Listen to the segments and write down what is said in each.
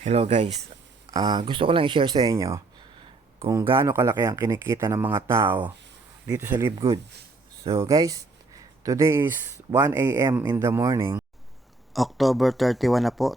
Hello guys, Ah, gusto ko lang i-share sa inyo kung gaano kalaki ang kinikita ng mga tao dito sa Live Good. So guys, today is 1 a.m. in the morning, October 31 na po.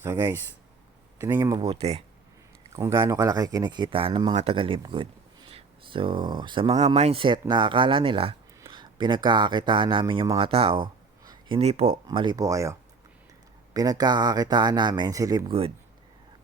So guys, tingnan nyo mabuti kung gaano kalaki kinikita ng mga taga Live Good. So, sa mga mindset na akala nila, pinagkakakitaan namin yung mga tao, hindi po, mali po kayo. Pinagkakakitaan namin si Live Good.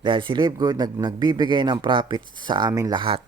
Dahil si Live Good nag, nagbibigay ng profit sa amin lahat.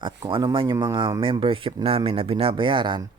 At kung ano man yung mga membership namin na binabayaran,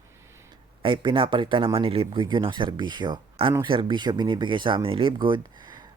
ay pinapalitan naman ni Live Good yun ng serbisyo. Anong serbisyo binibigay sa amin ni Live Good?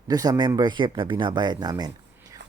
Doon sa membership na binabayad namin.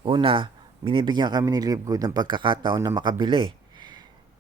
Una, binibigyan kami ni Live Good ng pagkakataon na makabili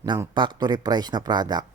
ng factory price na product.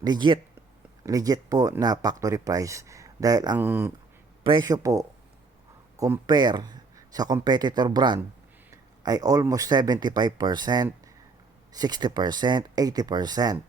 Legit, legit po na factory price. Dahil ang presyo po compare sa competitor brand ay almost 75%, 60%, 80%.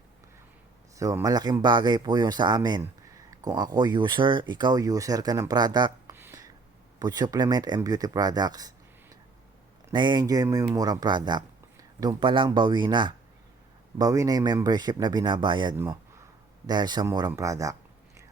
So, malaking bagay po yun sa amin. Kung ako user, ikaw user ka ng product, food supplement and beauty products, nai-enjoy mo yung murang product. Doon pa lang bawi na. Bawi na yung membership na binabayad mo dahil sa murang product.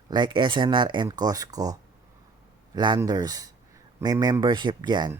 Like SNR and Costco, Landers, may membership dyan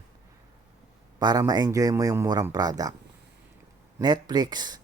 para ma-enjoy mo yung murang product. Netflix,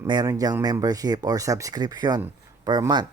meron diyang membership or subscription per month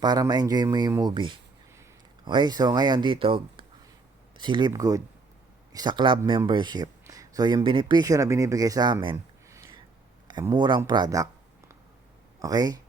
para ma-enjoy mo yung movie. Okay, so ngayon dito, si Live Good, isa club membership. So yung benepisyo na binibigay sa amin ay murang product. Okay?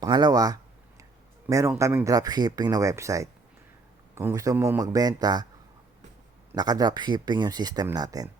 Pangalawa, meron kaming dropshipping na website. Kung gusto mo magbenta, naka-dropshipping yung system natin.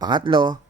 Pangatlo,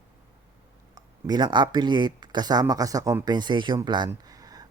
bilang affiliate, kasama ka sa compensation plan,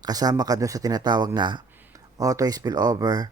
kasama ka dun sa tinatawag na auto spillover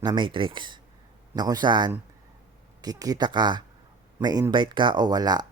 na matrix. Na kung saan, kikita ka, may invite ka o wala.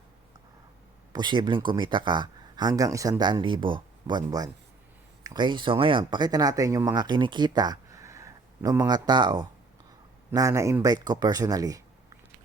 Posibleng kumita ka hanggang 100,000 buwan-buwan. Okay? So ngayon, pakita natin yung mga kinikita ng mga tao na na-invite ko personally.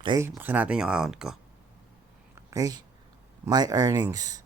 Okay? Buksan natin yung account ko. Okay? My earnings.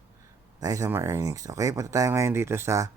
Tayo sa my earnings. Okay? Punta tayo ngayon dito sa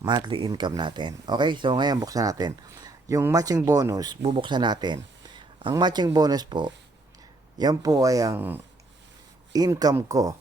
monthly income natin. Okay? So, ngayon buksan natin. Yung matching bonus, bubuksan natin. Ang matching bonus po, yan po ay ang income ko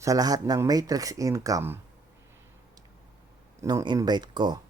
sa lahat ng matrix income nung invite ko.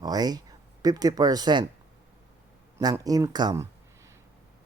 Okay? 50% ng income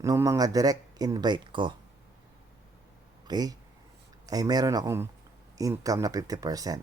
ng mga direct invite ko. Okay? Ay meron akong income na 50%.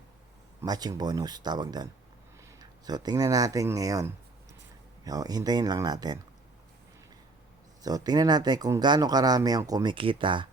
Matching bonus, tawag doon. So, tingnan natin ngayon. So, hintayin lang natin. So, tingnan natin kung gaano karami ang kumikita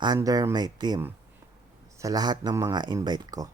under my team sa lahat ng mga invite ko.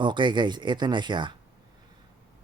Okay guys, ito na siya.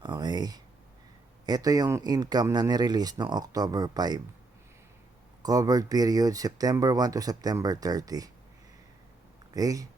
Okay. Ito yung income na nirelease noong October 5. Covered period September 1 to September 30. Okay?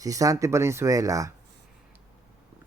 Si Santi Valenzuela,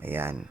ayan.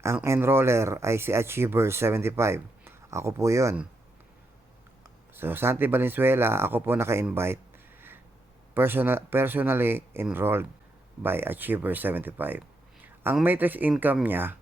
Ang enroller ay si Achiever 75. Ako po yon. So, Santi Valenzuela, ako po naka-invite. Personal, personally enrolled by Achiever 75. Ang matrix income niya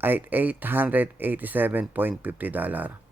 ay 887.50 dollar.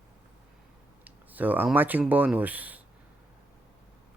So, ang matching bonus,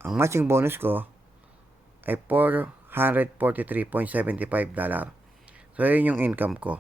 ang matching bonus ko ay 443.75 dollar. So, yun yung income ko.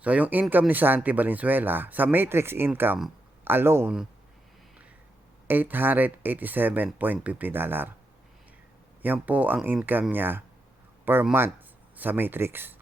So, yung income ni Santi Valenzuela, sa matrix income alone, 887.50 dollar. Yan po ang income niya per month sa matrix.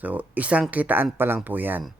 So, isang kitaan pa lang po yan.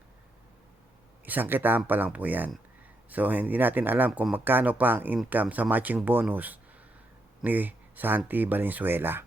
Isang kitaan pa lang po yan. So, hindi natin alam kung magkano pa ang income sa matching bonus ni Santi Valenzuela.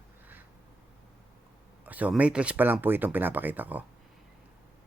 So, matrix pa lang po itong pinapakita ko.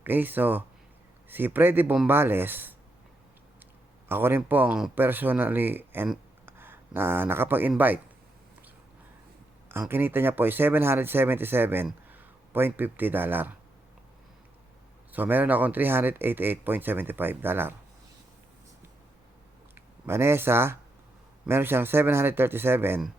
Okay, so, si Freddy Bombales, ako rin po ang personally and na nakapag-invite ang kinita niya po ay 777.50 dollar. So, meron akong 388.75 dollar. Vanessa, meron siyang 737.50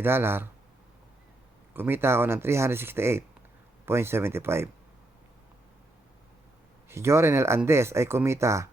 dollar. Kumita ako ng 368.75. Si Jorenel Andes ay kumita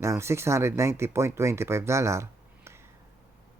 ng 690.25 dollar.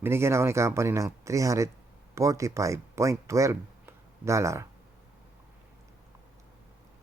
Binigyan ako ni company ng 300 $45.12.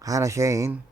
Hannah Shane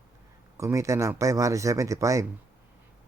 kumita ng $575.50.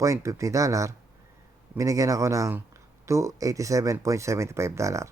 Binigyan ako ng $287.75.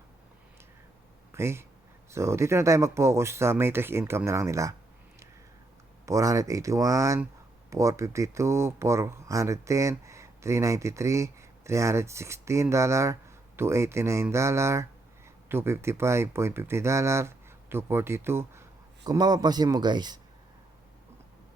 Okay? So, dito na tayo mag-focus sa matrix income na lang nila. 481, 452, 410, 393, $316, $289, 255.50 dollar, 242. Kung mapapansin mo guys,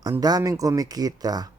ang daming kumikita,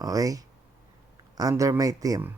okay, under my team.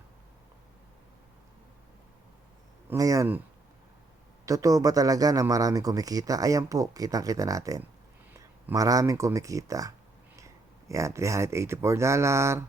Ngayon, totoo ba talaga na maraming kumikita? Ayan po, kitang-kita natin. Maraming kumikita. Yan, 384 dollar,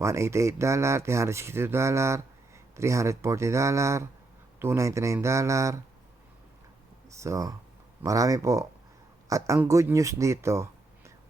188 dollar, 362 dollar, 340 dollar, 299 dollar. So, marami po. At ang good news dito,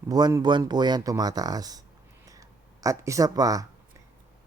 buwan-buwan po yan tumataas. At isa pa,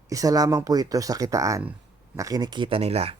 isa lamang po ito sa kitaan na kinikita nila.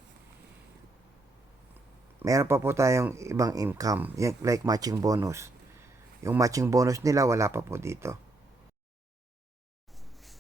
Meron pa po tayong ibang income, like matching bonus. Yung matching bonus nila wala pa po dito.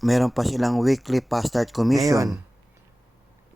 Meron pa silang weekly fast start commission.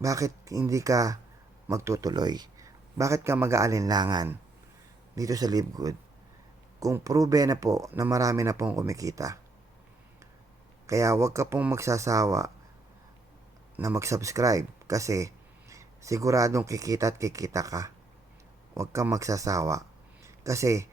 bakit hindi ka magtutuloy? Bakit ka mag-aalinlangan dito sa Live? Kung prove na po na marami na pong kumikita. Kaya huwag ka pong magsasawa na mag-subscribe kasi siguradong kikita at kikita ka. Huwag kang magsasawa. Kasi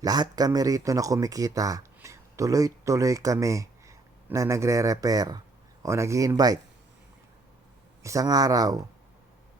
lahat kami rito na kumikita, tuloy-tuloy kami na nagre-repair o nag invite Isang araw,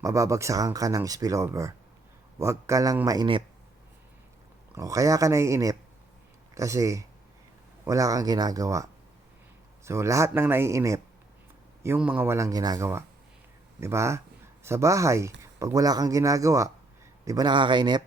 mababagsakan ka ng spillover. Huwag ka lang mainip. O kaya ka naiinip kasi wala kang ginagawa. So, lahat ng naiinip, yung mga walang ginagawa. 'Di ba? Sa bahay, pag wala kang ginagawa, 'di ba nakakainip?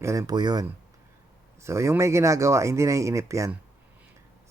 Ganun po 'yun. So, yung may ginagawa, hindi naiinip 'yan.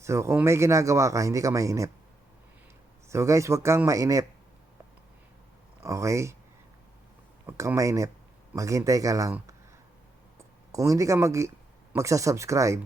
So, kung may ginagawa ka, hindi ka mainip. So, guys, wag kang mainip. Okay? Wag kang mainip. Maghintay ka lang. Kung hindi ka mag magsa-subscribe,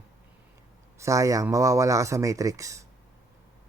sayang, mawawala ka sa matrix.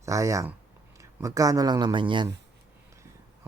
Sayang. Magkano lang naman yan?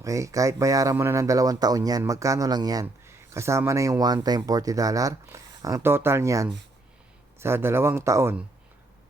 Okay? Kahit bayaran mo na ng dalawang taon yan, magkano lang yan? Kasama na yung one time $40. Ang total niyan, sa dalawang taon,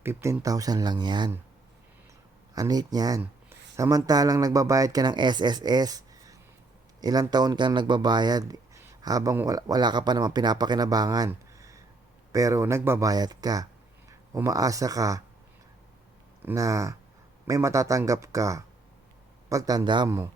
15,000 lang yan. Anit niyan. Samantalang nagbabayad ka ng SSS, ilang taon kang nagbabayad habang wala, wala ka pa naman pinapakinabangan. Pero nagbabayad ka. Umaasa ka na may matatanggap ka pagtanda mo.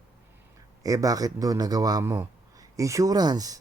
Eh bakit doon nagawa mo? Insurance.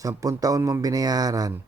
Sampung taon mong binayaran.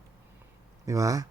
Di ba?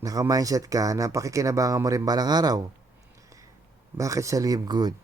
Naka-mindset ka na pakikinabangan mo rin balang araw. Bakit sa live good?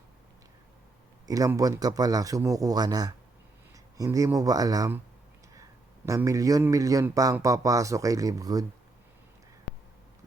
Ilang buwan ka pa lang, sumuko ka na. Hindi mo ba alam na milyon-milyon pa ang papasok kay live good?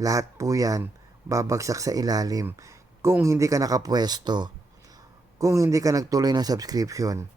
Lahat po yan, babagsak sa ilalim. Kung hindi ka nakapwesto, kung hindi ka nagtuloy ng subscription,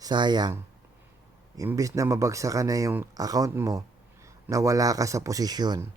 sayang. Imbis na mabagsakan na yung account mo, na wala ka sa posisyon.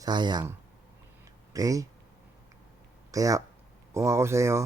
Sayang. Okay? Kaya, kung ako sa'yo,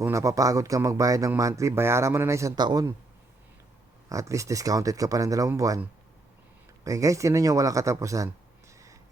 kung napapagod ka magbayad ng monthly, bayaran mo na na isang taon. At least discounted ka pa ng dalawang buwan. Okay guys, tinan nyo walang katapusan.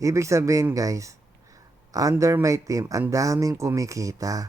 Ibig sabihin guys, under my team, ang daming kumikita.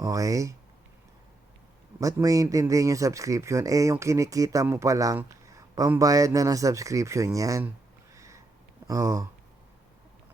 Okay? Ba't mo iintindihin yung subscription? Eh, yung kinikita mo pa lang, pambayad na ng subscription yan. Oh.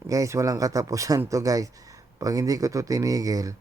Guys, walang katapusan to guys. Pag hindi ko to tinigil,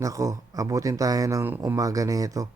nako, abutin tayo ng umaga na ito.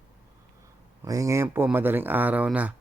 Okay, ngayon po, madaling araw na.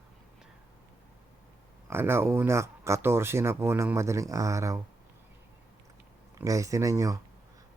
Alauna, 14 na po ng madaling araw. Guys, tinan nyo.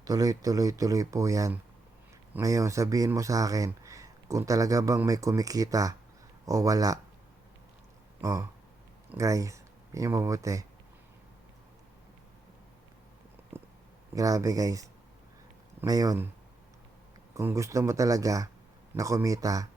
Tuloy, tuloy, tuloy po yan. Ngayon, sabihin mo sa akin kung talaga bang may kumikita o wala. Oh, guys, yun mabuti. Grabe guys. Ngayon, kung gusto mo talaga na kumita,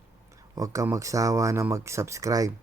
huwag kang magsawa na mag-subscribe.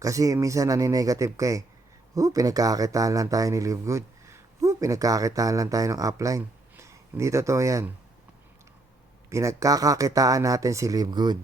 Kasi minsan nani-negative ka eh. Uh, pinagkakitaan lang tayo ni Live Good. Uh, pinagkakitaan lang tayo ng upline. Hindi totoo yan. Pinagkakakitaan natin si Live Good.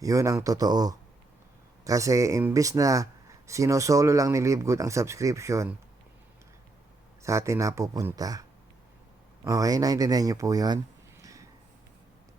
Yun ang totoo. Kasi imbis na sinosolo lang ni Live Good ang subscription, sa atin napupunta. Okay, naintindihan niyo po yun?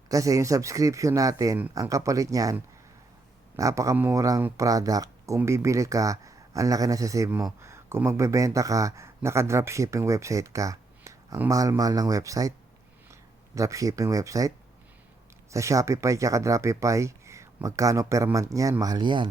Kasi yung subscription natin, ang kapalit niyan, napakamurang product. Kung bibili ka, ang laki na sa save mo. Kung magbebenta ka, naka-dropshipping website ka. Ang mahal-mahal ng website. Dropshipping website. Sa Shopify tsaka Dropify, magkano per month yan? Mahal yan.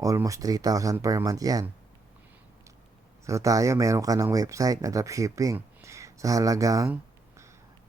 Almost 3,000 per month yan. So tayo, meron ka ng website na dropshipping sa halagang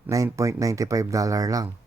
9.95 dollar lang.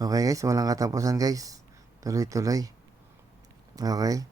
Okay guys, walang katapusan guys. Tuloy-tuloy. Okay.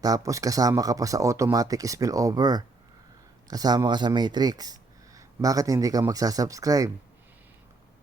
Tapos kasama ka pa sa automatic spillover. Kasama ka sa matrix. Bakit hindi ka magsasubscribe?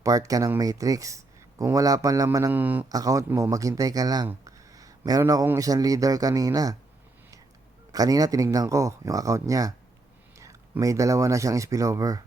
Part ka ng matrix. Kung wala pa laman ng account mo, maghintay ka lang. Meron akong isang leader kanina. Kanina tinignan ko yung account niya. May dalawa na siyang spillover.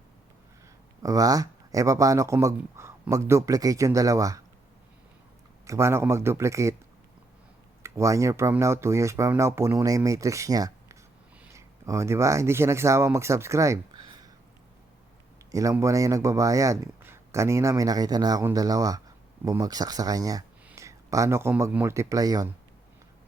Diba? Eh paano kung mag mag-duplicate yung dalawa? Paano kung mag-duplicate? One year from now, two years from now, puno na yung matrix niya. O, di ba? Hindi siya nagsawang mag-subscribe. Ilang buwan na yung nagbabayad. Kanina may nakita na akong dalawa. Bumagsak sa kanya. Paano kung mag-multiply yon?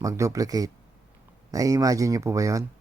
Mag-duplicate. Na-imagine nyo po ba yon?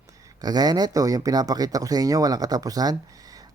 Kagaya nito, yung pinapakita ko sa inyo, walang katapusan.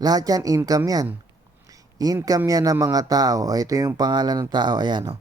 Lahat yan, income yan. Income yan ng mga tao. O, ito yung pangalan ng tao. Ayan, o.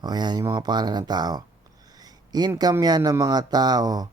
O, ayan, yung mga pangalan ng tao. Income yan ng mga tao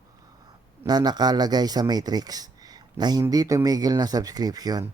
na nakalagay sa matrix na hindi tumigil na subscription.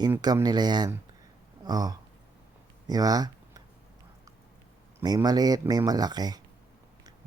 Income nila yan. Oh. Di ba? May maliit, may malaki.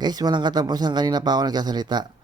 Guys, walang katapusan. Kanina pa ako nagsasalita.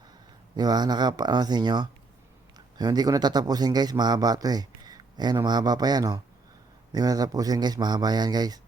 Di ba? Nakapansin nyo? So, hindi ko natatapusin guys. Mahaba to eh. Ayan o, mahaba pa yan o. Hindi ko natatapusin guys. Mahaba yan guys.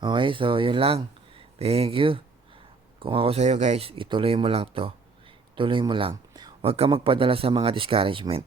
Okay, so yun lang. Thank you. Kung ako sa'yo guys, ituloy mo lang to. Ituloy mo lang. Huwag ka magpadala sa mga discouragement.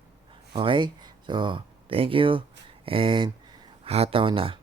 Okay? So, thank you. And, hataw na.